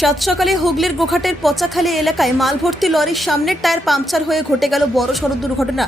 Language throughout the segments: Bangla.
সাত সকালে হুগলির গোঘাটের পচাখালী এলাকায় মালভর্তি লরির সামনের টায়ার পাংচার হয়ে ঘটে গেল বড় সড়ক দুর্ঘটনা।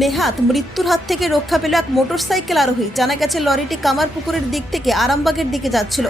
নেহাত মৃত্যুর হাত থেকে রক্ষা পেল এক মোটরসাইকেল আরোহী। জানা গেছে, লরিটি কামারপুকুরের দিক থেকে আরামবাগের দিকে যাচ্ছিল।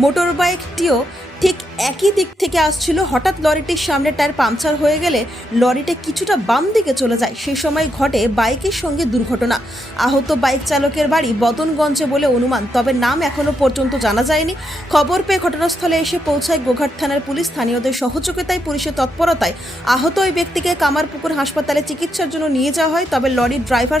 মোটর বাইকটিও ঠিক একই দিক থেকে আসছিল, হঠাৎ লরিটির সামনে টায়ার পাংচার হয়ে গেলে লরিটা কিছুটা বাম দিকে চলে যায়। সেই সময় ঘটে বাইকের সঙ্গে দুর্ঘটনা। আহত বাইক চালকের বাড়ি বদনগঞ্জে বলে অনুমান, তবে নাম এখনও পর্যন্ত জানা যায়নি। খবর পেয়ে ঘটনাস্থলে এসে পৌঁছায় গোঘাট থানার পুলিশ। স্থানীয়দের সহযোগিতায় পুলিশের তৎপরতায় আহত ওই ব্যক্তিকে কামারপুকুর হাসপাতালে চিকিৎসার জন্য নিয়ে যাওয়া হয়, তবে লরির ড্রাইভার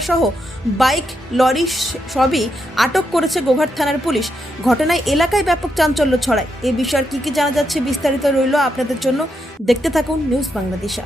সহ বাইক, লরি সবই আটক করেছে গোঘাট থানার পুলিশ। ঘটনায় এলাকায় ব্যাপক চাঞ্চল্য ছড়ায়। এ বিষয়ে কি কি জানা যাচ্ছে বিস্তারিত রইল আপনাদের জন্য। দেখতে থাকুন নিউজ বাংলাদেশা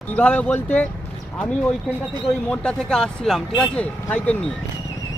কীভাবে বলতে? আমি ওইখানটা থেকে, ওই মোড়টা থেকে আসছিলাম, ঠিক আছে? সাইকেল নিয়ে।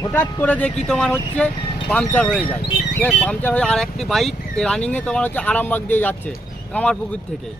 হঠাৎ করে দেখি তোমার হচ্ছে পাংচার হয়ে যায়। ঠিক আছে? পাংচার হয়ে আর একটি বাইক রানিংয়ে তোমার হচ্ছে আরামবাগ দিয়ে যাচ্ছে, কামারপুকুর থেকে।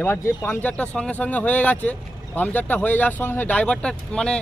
এবার যে পাংচারটা সঙ্গে সঙ্গে হয়ে গেছে, পাংচারটা হয়ে যাওয়ার সঙ্গে সঙ্গে ড্রাইভারটা মানে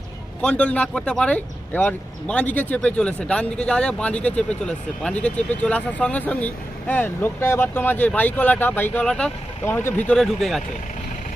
কন্ট্রোল না করতে পারে এবার বাঁ দিকে চেপে চলেছে, ডান দিকে যাওয়া যায় বাঁ দিকে চেপে চলে এসছে বাঁ দিকে চেপে চলে আসার সঙ্গে সঙ্গেই হ্যাঁ লোকটা এবার তোমার যে বাইকওয়ালাটা বাইকওয়ালাটা তোমার হচ্ছে ভিতরে ঢুকে গেছে।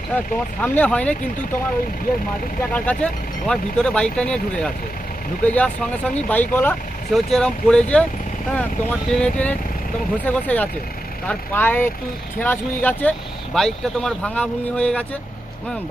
হ্যাঁ তোমার সামনে হয়নি, কিন্তু তোমার ওই যে মাটির জায়গার কাছে তোমার ভিতরে বাইকটা নিয়ে ঢুকে গেছে। ঢুকে যাওয়ার সঙ্গে সঙ্গেই বাইকওয়ালা, সে হচ্ছে এরকম পড়ে যে হ্যাঁ তোমার টেনে টেনে তোমার ঘষে ঘষে গেছে। তার পায়ে একটু ছেঁড়া ছুঁড়ি গেছে, বাইকটা তোমার ভাঙা ভুঙি হয়ে গেছে।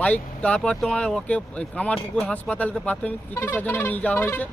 বাইক তারপর তোমার ওকে কামারপুকুর হাসপাতালেতে প্রাথমিক চিকিৎসার জন্য নিয়ে যাওয়া হয়েছে।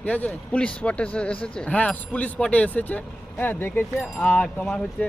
ঠিক আছে? পুলিশ স্পটে এসেছে? হ্যাঁ পুলিশ স্পটে এসেছে। হ্যাঁ দেখেছে। আর তোমার হচ্ছে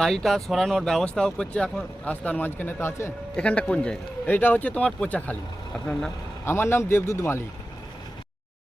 গাড়িটা সরানোর ব্যবস্থাও করছে এখন রাস্তার মাঝখানে তো আছে। এখানটা কোন জায়গা? এটা হচ্ছে তোমার পোচাখালি। আপনার নাম? আমার নাম দেবদূত মালিক।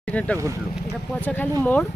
এটা ঘটলো? এটা পচাখালি মোড়।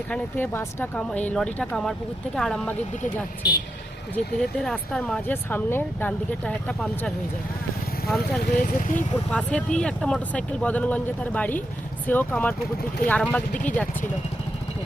এখানেতে বাসটা কাম এই লরিটা কামারপুকুর থেকে আরামবাগের দিকে যাচ্ছে। যেতে যেতে রাস্তার মাঝে, সামনে ডান দিকে টায়ারটা পাংচার হয়ে যায়। পাংচার হয়ে যেতেই ওর পাশেতেই একটা মোটরসাইকেল বদনগঞ্জে তার বাড়ি, সেও কামারপুকুর দিকে আরামবাগের দিকেই যাচ্ছিল।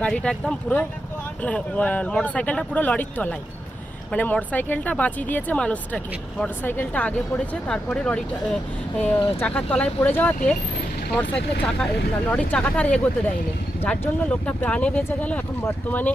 গাড়িটা একদম পুরো, মোটরসাইকেলটা পুরো লরির তলায়। মানে মোটরসাইকেলটা বাঁচিয়ে দিয়েছে মানুষটাকে। মোটরসাইকেলটা আগে পড়েছে, তারপরে লরিটা চাকার তলায় পড়ে যাওয়াতে মোটরসাইকেলের চাকা লরির চাকাটা আর এগোতে দেয়নি। যার জন্য লোকটা প্রাণে বেঁচে গেল। এখন বর্তমানে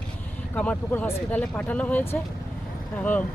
কামারপুকুর হসপিটালে পাঠানো হয়েছে।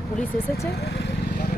পুলিশ এসেছে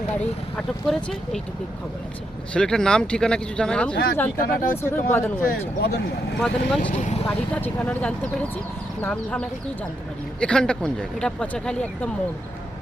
গাড়ি আটক করেছে এইটুকুই খবর আছে। ছেলেটার নাম ঠিকানা কিছু জানা নাম গেছে? কিছু জানতে পারিনি শুধু বদনগঞ্জ। বদনগঞ্জ। ঠিক বাড়িটা ঠিকানাটা জানতে পেরেছি নাম নাম এখন কিছু জানতে পারিনি। এখানটা কোন জায়গা এটা পচাখালি একদম মোড়।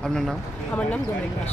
আপনার নাম? আমার নাম Dolen Das.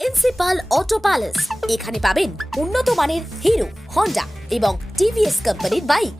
Principal Auto Palace. এখানে পাবেন উন্নত মানের হিরো হন্ডা এবং টিভিএস কোম্পানির বাইক।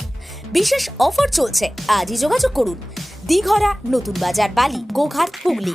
বিশেষ অফার চলছে আজই যোগাযোগ করুন। দিঘরা নতুন বাজার বালি গোঘাট হুগলি।